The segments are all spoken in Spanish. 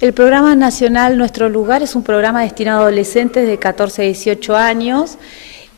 El programa nacional Nuestro Lugar es un programa destinado a adolescentes de 14 a 18 años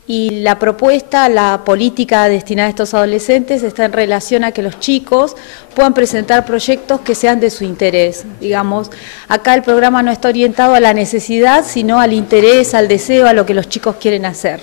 y la propuesta, la política destinada a estos adolescentes está en relación a que los chicos puedan presentar proyectos que sean de su interés. Digamos, acá el programa no está orientado a la necesidad, sino al interés, al deseo, a lo que los chicos quieren hacer.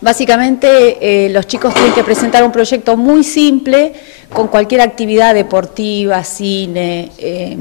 Básicamente eh, los chicos tienen que presentar un proyecto muy simple con cualquier actividad deportiva, cine, eh,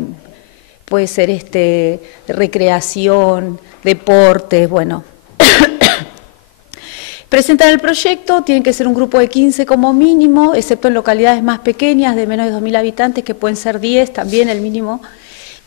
puede ser este, recreación, deportes, bueno, Presentan el proyecto, tienen que ser un grupo de 15 como mínimo, excepto en localidades más pequeñas de menos de 2.000 habitantes, que pueden ser 10 también el mínimo,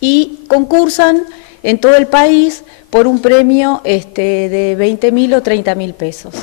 y concursan en todo el país por un premio este, de 20.000 o 30.000 pesos.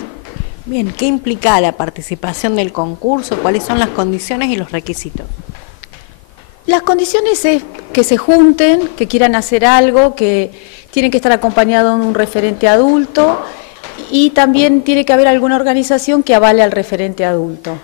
Bien, ¿qué implica la participación del concurso? ¿Cuáles son las condiciones y los requisitos? Las condiciones es que se junten, que quieran hacer algo, que tienen que estar acompañados de un referente adulto y también tiene que haber alguna organización que avale al referente adulto.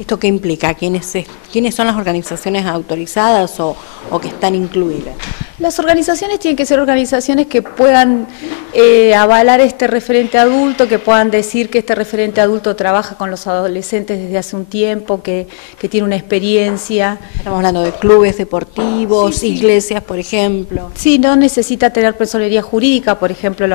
¿Esto qué implica? ¿Quiénes, ¿Quiénes son las organizaciones autorizadas o que están incluidas? Las organizaciones tienen que ser organizaciones que puedan eh, avalar este referente adulto, que puedan decir que este referente adulto trabaja con los adolescentes desde hace un tiempo, que, tiene una experiencia. Estamos hablando de clubes deportivos, iglesias, por ejemplo. Sí, no necesita tener personería jurídica, por ejemplo, la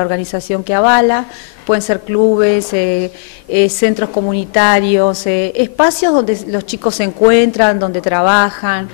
organización que avala, pueden ser clubes, eh, eh, centros comunitarios, espacios donde los chicos se encuentran, donde trabajan,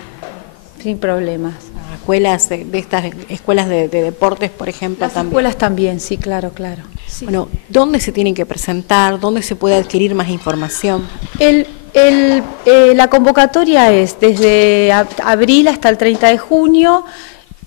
sin problemas escuelas de, estas escuelas de, deportes, por ejemplo, Las escuelas también, sí, claro, claro. Bueno, ¿dónde se tienen que presentar? ¿Dónde se puede adquirir más información? El, el, eh, la convocatoria es desde abril hasta el 30 de junio.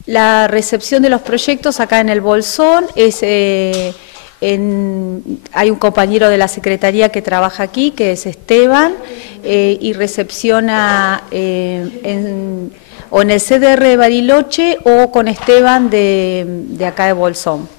La recepción de los proyectos acá en el Bolsón es... Eh, en, hay un compañero de la Secretaría que trabaja aquí, que es Esteban, eh, y recepciona en o en el CDR de Bariloche o con Esteban de, acá de Bolsón.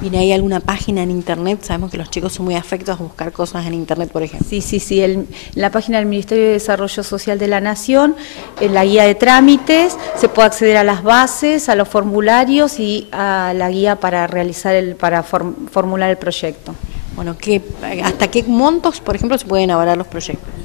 Mira, ¿hay alguna página en internet? Sabemos que los chicos son muy afectos a buscar cosas en internet, por ejemplo. Sí, sí, sí. en la página del Ministerio de Desarrollo Social de la Nación, en la guía de trámites, se puede acceder a las bases, a los formularios y a la guía para realizar el, para formular el proyecto. Bueno, ¿qué, ¿hasta qué montos, por ejemplo, se pueden avalar los proyectos?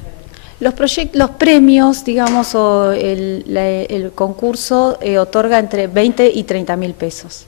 Los, los premios, digamos, o el, concurso eh, otorga entre 20 y 30 mil pesos.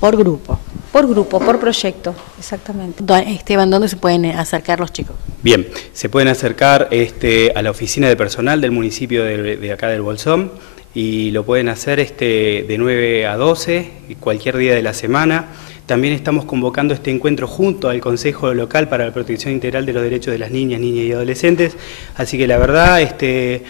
Por grupo. Por grupo, por proyecto, exactamente. Esteban, ¿dónde se pueden acercar los chicos? Bien, se pueden acercar este, a la oficina de personal del municipio de, acá del Bolsón y lo pueden hacer este, de 9 a 12, cualquier día de la semana. También estamos convocando este encuentro junto al Consejo Local para la Protección Integral de los Derechos de las Niñas, Niñas y Adolescentes. Así que la verdad, este,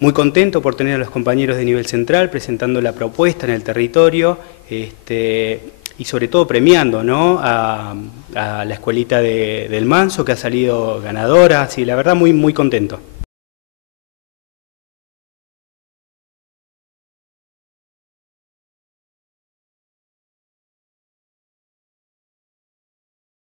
muy contento por tener a los compañeros de nivel central presentando la propuesta en el territorio este, y sobre todo premiando ¿no? a, la escuelita de, del Manso que ha salido ganadora. Así, la verdad, muy, muy contento.